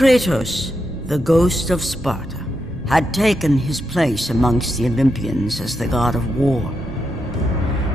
Kratos, the ghost of Sparta, had taken his place amongst the Olympians as the god of war.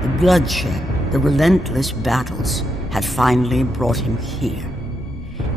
The bloodshed, the relentless battles, had finally brought him here.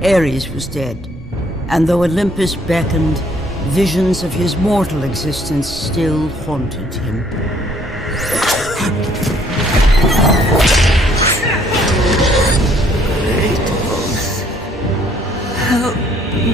Ares was dead, and though Olympus beckoned, visions of his mortal existence still haunted him.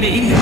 Me.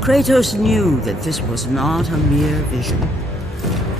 Kratos knew that this was not a mere vision.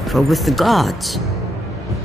For with the gods,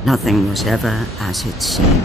nothing was ever as it seemed.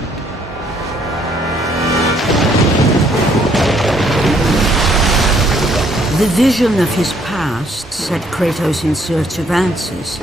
The vision of his past set Kratos in search of answers.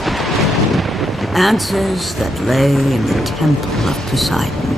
Answers that lay in the Temple of Poseidon,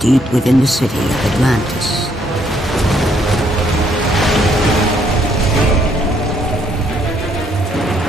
deep within the city of Atlantis.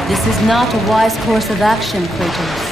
This is not a wise course of action, Kratos.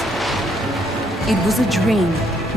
It was a dream,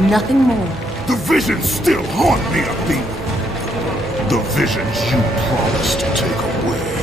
nothing more. The visions still haunt me, Athena. The visions you promised to take away.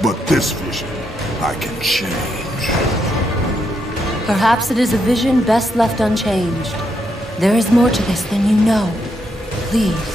But this vision, I can change. Perhaps it is a vision best left unchanged. There is more to this than you know. Please.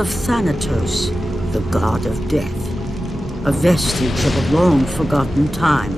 Of Thanatos, the god of death, a vestige of a long forgotten time.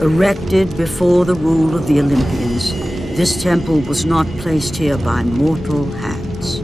Erected before the rule of the Olympians, this temple was not placed here by mortal hands.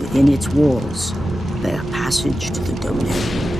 Within its walls lay a passage to the domain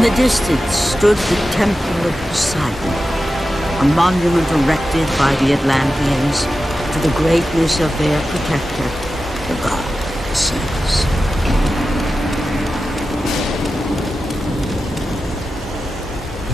In the distance stood the Temple of Poseidon, a monument erected by the Atlanteans to the greatness of their protector, the god Zeus.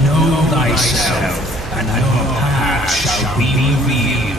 Know thyself, and thy path shall be revealed.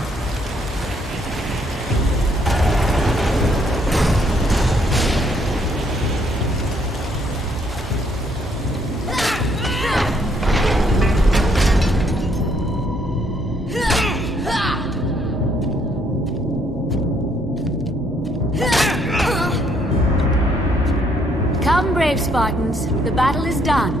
Done.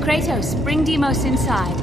Kratos, bring Deimos inside.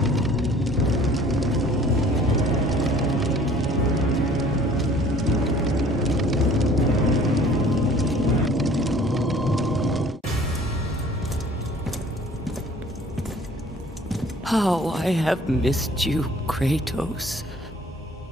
How I have missed you, Kratos.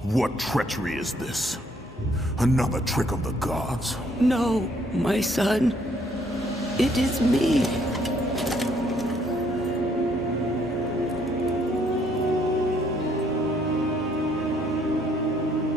What treachery is this? Another trick of the gods. No, my son. It is me.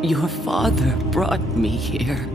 Your father brought me here.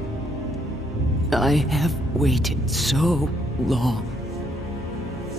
I have waited so long.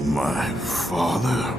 My father?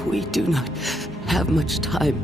We do not have much time,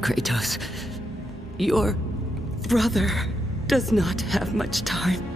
Kratos. Your brother does not have much time.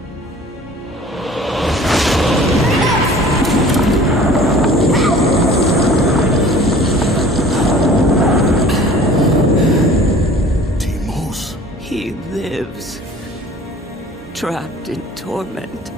Trapped in torment,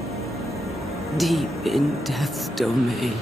deep in death's domain.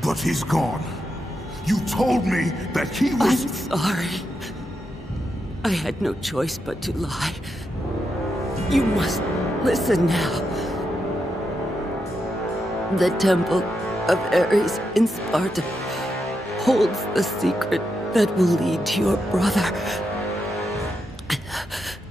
But he's gone. You told me that he was... I'm sorry. I had no choice but to lie. You must listen now. The temple of Ares in Sparta holds the secret that will lead to your brother.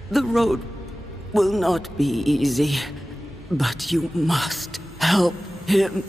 The road will not be easy, but you must help him.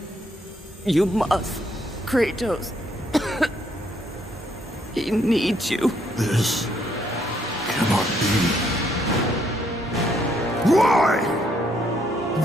You must, Kratos. he needs you. This cannot be. Why?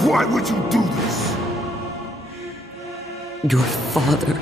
Why would you do this? Your father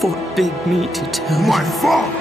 forbid me to tell you. My you. father?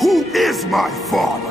Who is my father?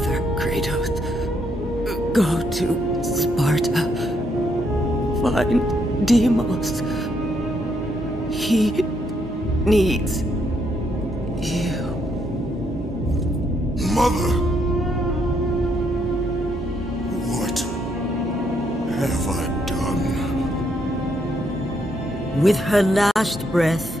Last breath,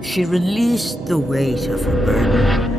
she released the weight of her burden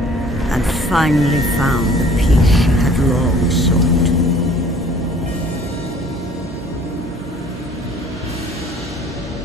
and finally found the peace she had long sought.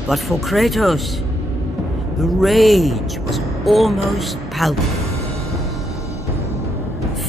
But for Kratos, the rage was almost palpable.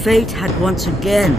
Fate had once again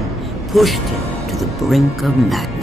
pushed him to the brink of madness.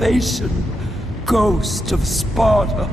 Salvation, Ghost of Sparta.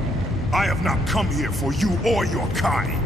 I have not come here for you or your kind.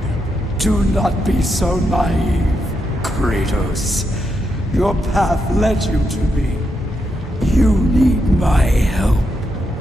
Do not be so naive, Kratos. Your path led you to me. You need my help.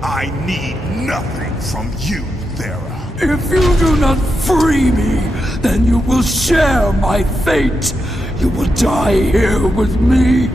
I need nothing from you, Thera. If you do not free me, then you will share my fate. You will die here with me.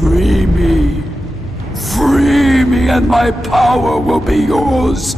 Free me. Free me and my power will be yours.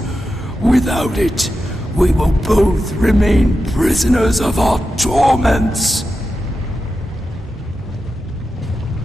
Without it, we will both remain prisoners of our torments.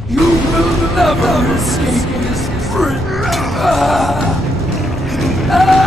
You will never escape this prison. What ah.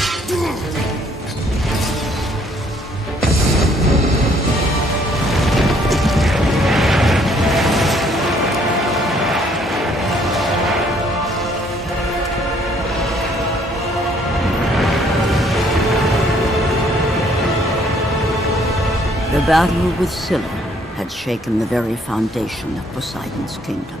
With Scylla had shaken the very foundation of Poseidon's kingdom.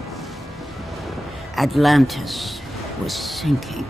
Atlantis was sinking.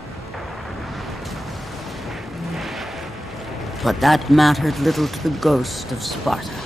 But that mattered little to the ghost of Sparta.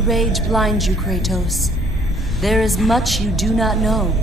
Rage blind you, Kratos. There is much you do not know.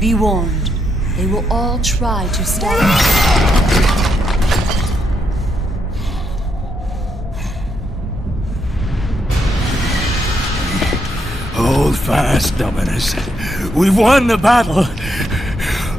Be warned. They will all try to stop you. Hold fast, Dominus. We've won the battle.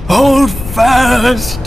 Hold fast.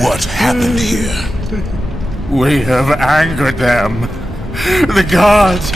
What happened here? We have angered them. The gods.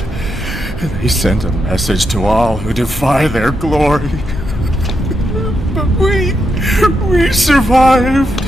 They sent a message to all who defy their glory. But we. we survived.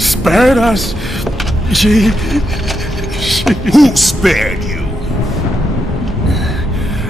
Spared us. She. she. Who spared you?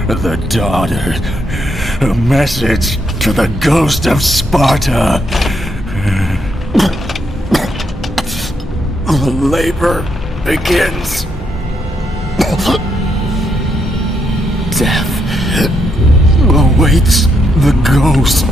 The daughter. A message to the ghost of Sparta. Labor begins. Death awaits the ghost.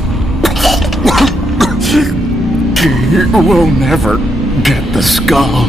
He will never get the skull.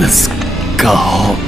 The skull.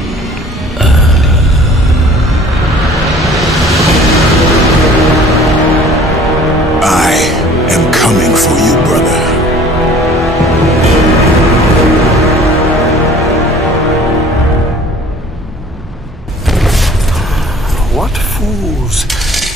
What fools!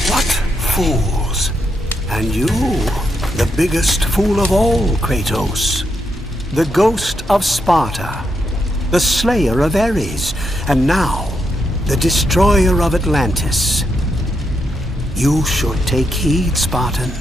What fools! And you, the biggest fool of all, Kratos. The ghost of Sparta, the slayer of Ares, and now, the destroyer of Atlantis. You should take heed, Spartan.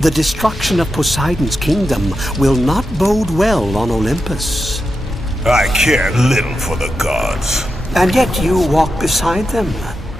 The destruction of Poseidon's kingdom will not bode well on Olympus. I care little for the gods. And yet you walk beside them.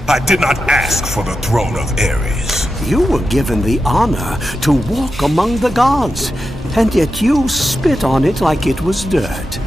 I did not ask for the throne of Ares. You were given the honor to walk among the gods, and yet you spit on it like it was dirt.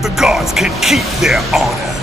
The gods can keep their honor.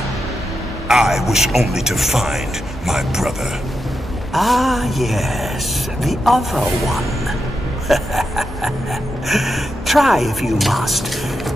I wish only to find my brother. Ah, yes, the other one. Try if you must,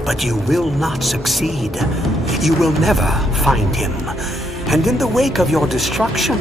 but you will not succeed. You will never find him. And in the wake of your destruction,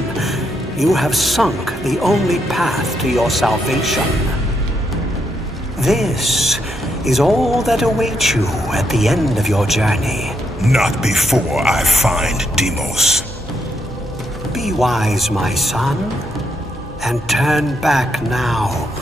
you have sunk the only path to your salvation. This is all that awaits you at the end of your journey. Not before I find Deimos. Be wise, my son, and turn back now.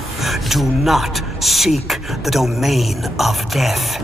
Do not seek the domain of death.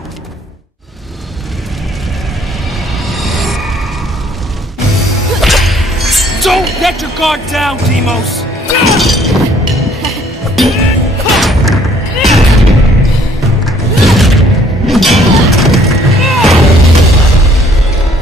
Don't let your guard down, Deimos!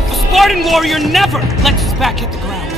A Spartan warrior never lets his back hit the ground.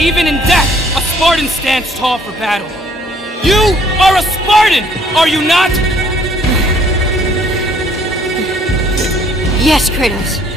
Even in death, a Spartan stands tall for battle. You are a Spartan, are you not? Yes, Kratos.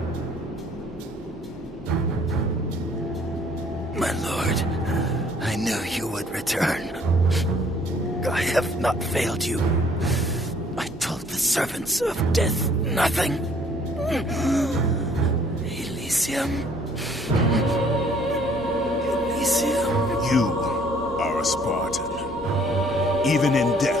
Even in death,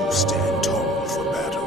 you stand tall for battle.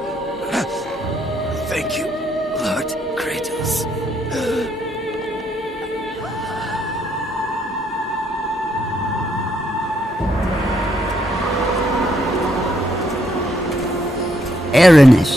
Thank you, Lord Kratos. Erinys,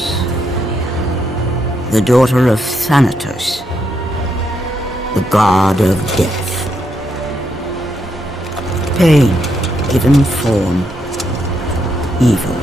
the daughter of Thanatos, the god of death. Pain given form, evil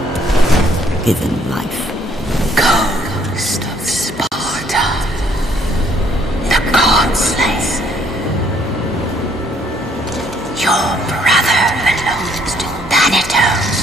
given life. Ghost of Sparta. The God Slayer. Your brother belongs to Thanatos.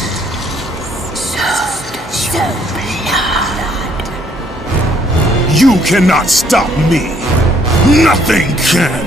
So does blood. You cannot stop me. Nothing can.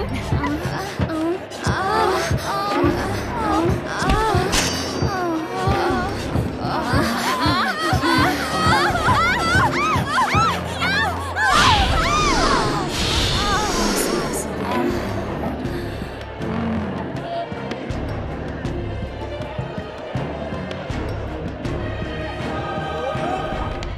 Um,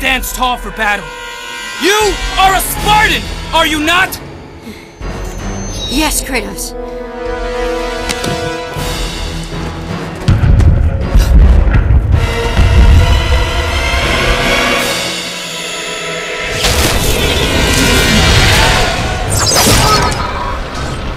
stands tall for battle. You are a Spartan, are you not? Yes, Kratos.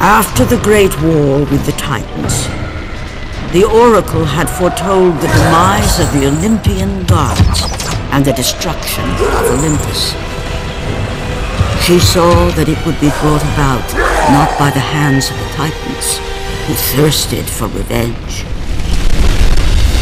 After the Great War with the Titans, the Oracle had foretold the demise of the Olympian gods and the destruction of Olympus. She saw that it would be brought about not by the hands of the Titans, who thirsted for revenge,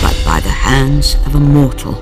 but by the hands of a mortal,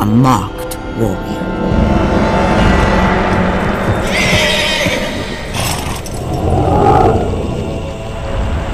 a marked warrior.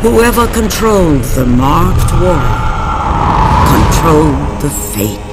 Whoever controlled the marked warrior controlled the fate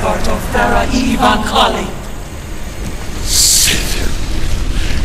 Patronulesin Sparto Fera Ivan Kali!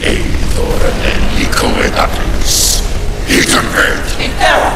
Eidor en Nicoedatus. Itemved. Intera!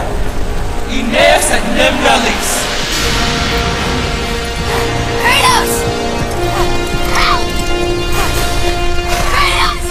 Ineas et Nemralis! Kratos! Help! Kratos!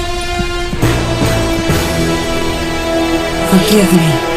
Forgive me.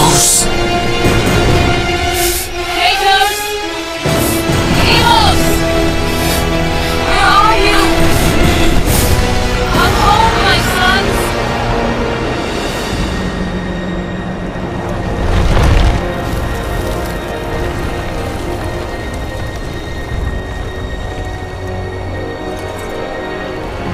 Deimos!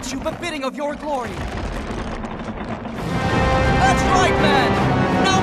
Statue befitting of your glory. That's right, man! Now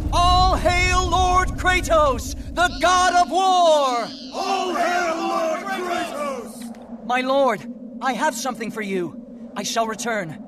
pull! All hail Lord Kratos, the god of war! All hail Lord Kratos! My lord, I have something for you. I shall return.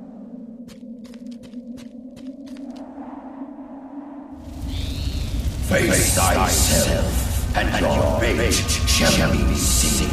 Face thyself, and your fate shall be seen.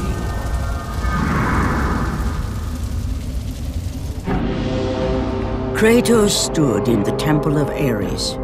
Kratos stood in the Temple of Ares.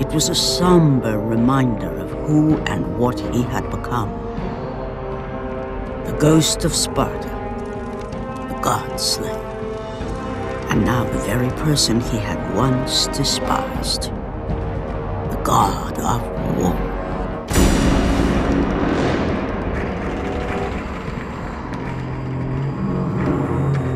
It was a somber reminder of who and what he had become. The ghost of Sparta, the god slayer, and now the very person he had once despised, god of war.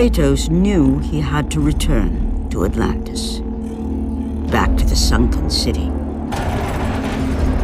Kratos knew he had to return to Atlantis, back to the sunken city.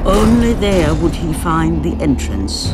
Only there would he find the entrance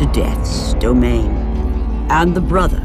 to Death's domain and the brother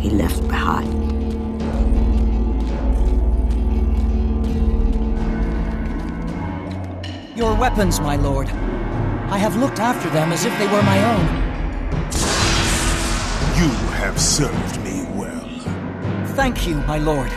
he left behind. Your weapons, my lord. I have looked after them as if they were my own. You have served me well. Thank you, my lord.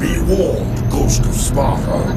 Be warned, Ghost of Sparta.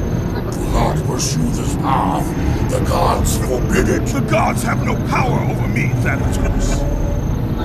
Do not pursue this path. The gods forbid it. The gods have no power over me, Thanatos.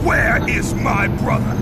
Where is my brother?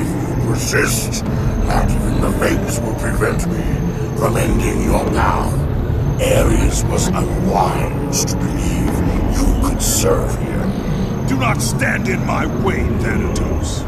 if you persist, not even the fates will prevent me from ending your path. Ares was unwise to believe you could serve him. Do not stand in my way, Thanatos.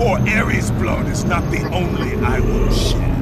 Or Ares' blood is not the only I will shed.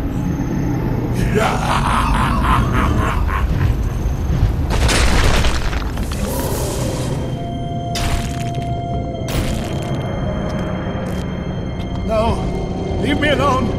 No! Leave me alone!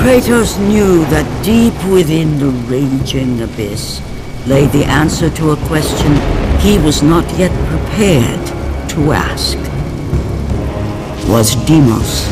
Kratos knew that deep within the raging abyss lay the answer to a question he was not yet prepared to ask. Was Deimos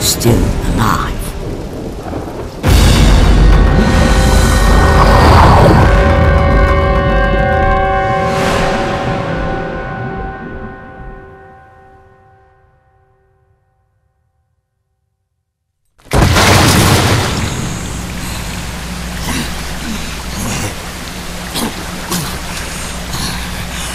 still alive?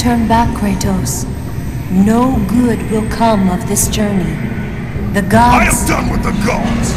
Turn back, Kratos. No good will come of this journey. The gods... I am done with the gods.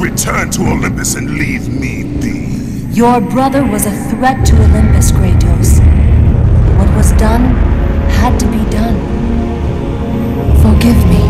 Return to Olympus and leave me be. Your brother was a threat to Olympus, Kratos. What was done had to be done. Forgive me.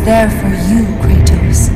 Was there for you, Kratos.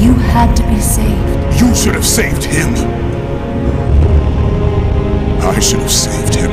You had to be saved. You should have saved him. I should have saved him.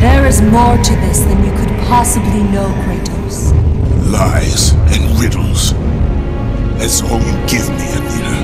There is more to this than you could possibly know, Kratos. Lies and riddles. That's all you give me, Athena.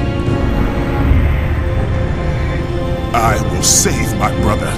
I will save my brother,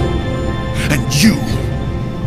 and you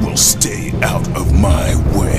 will stay out of my way.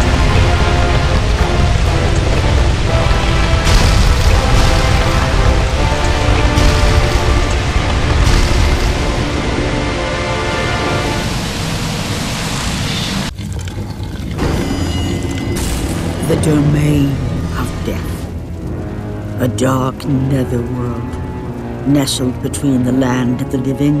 Dark netherworld, nestled between the land of the living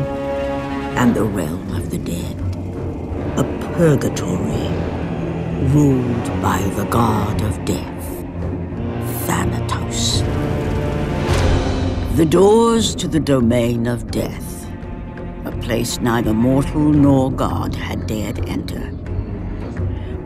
and the realm of the dead. A purgatory, ruled by the god of death, Thanatos. The doors to the domain of death, a place neither mortal nor god had dared enter.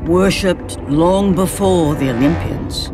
Worshipped long before the Olympians,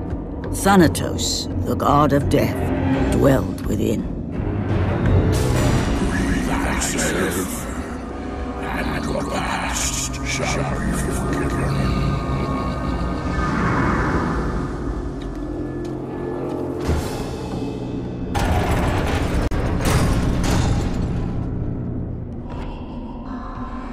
Thanatos, the god of death, dwelled within.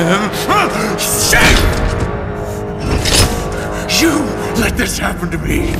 You let this happen to me.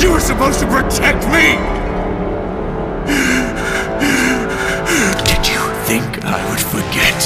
You were supposed to protect me. Did you think I would forget?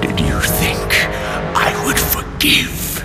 Did you think I would forgive?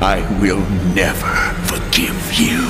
I will never forgive you,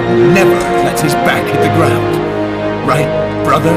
Never lets his back hit the ground. Right, brother?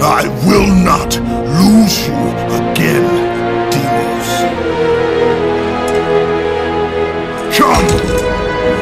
I will not lose you again, Deimos. Come!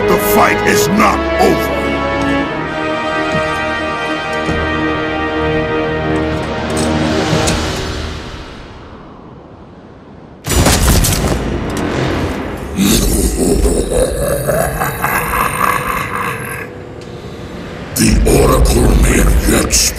The fight is not over.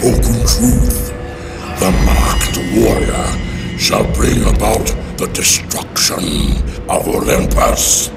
Spoken truth. The marked warrior shall bring about the destruction of Olympus.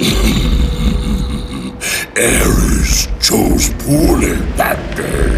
Ares chose poorly that day.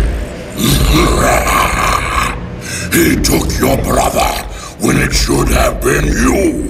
he took your brother when it should have been you.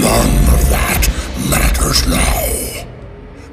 None of that matters now.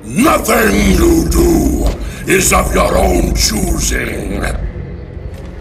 Nothing you do is of your own choosing.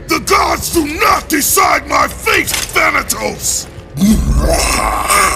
The gods do not decide my fate, Thanatos!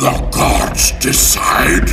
The gods decide,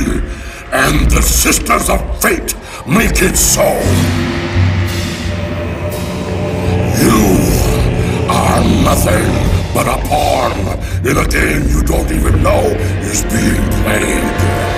and the Sisters of Fate make it so. You are nothing but a pawn in a game you don't even know is being played.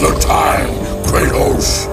The time, Kratos.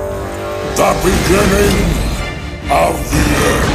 The beginning of the end.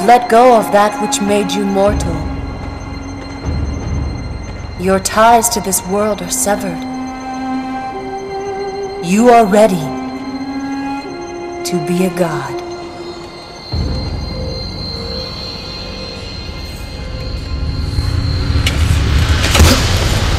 Have let go of that which made you mortal. Your ties to this world are severed. You are ready to be a god.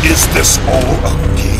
Is this all a game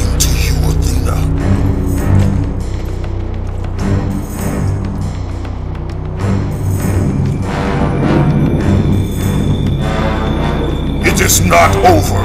is not over.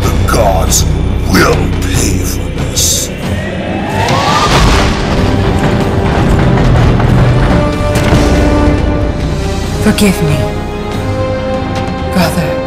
The gods will pay for this. Forgive me, brother.